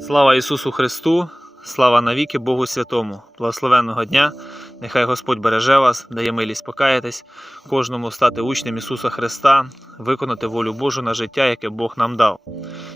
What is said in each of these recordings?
Слава Ісусу Христу, слава навіки Богу Святому, благословенного дня. Нехай Господь береже вас, дає милість покаятись, кожному стати учнем Ісуса Христа, виконати волю Божу на життя, яке Бог нам дав,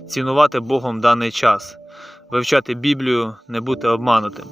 цінувати Богом даний час, вивчати Біблію, не бути обманутим.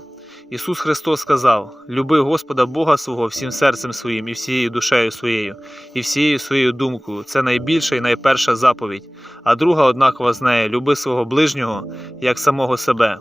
Ісус Христос сказав: Люби Господа Бога свого всім серцем своїм і всією душею своєю, і всією своєю думкою. Це найбільша і найперша заповідь. А друга однакова з нею люби свого ближнього як самого себе.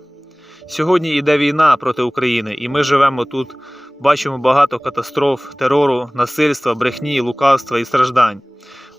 Сьогодні йде війна проти України, і ми живемо тут, бачимо багато катастроф, терору, насильства, брехні, лукавства і страждань.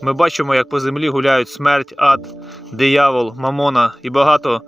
Ми бачимо, як по землі гуляють смерть, ад, диявол, мамона і багато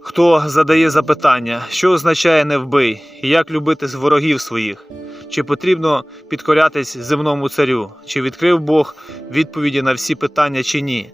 хто задає запитання, що означає не вбий, і як любити ворогів своїх. Чи потрібно підкорятись земному царю? Чи відкрив Бог відповіді на всі питання, чи ні?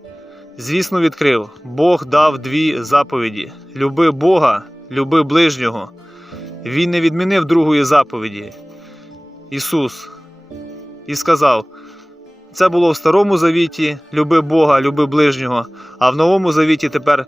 Звісно, відкрив. Бог дав дві заповіді: люби Бога, люби ближнього. Він не відмінив другої заповіді. Ісус. І сказав: це було в старому завіті: люби Бога, люби ближнього, а в новому завіті тепер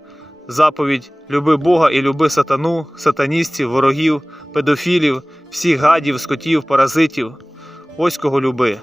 заповідь люби Бога і люби сатану, сатаністів, ворогів, педофілів, всіх гадів, скотів, паразитів. Ось кого люби.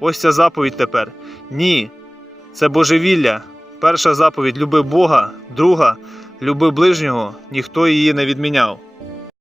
Ось ця заповідь тепер. Ні. Це божевілля. Перша заповідь люби Бога, друга люби ближнього, ніхто її не відміняв.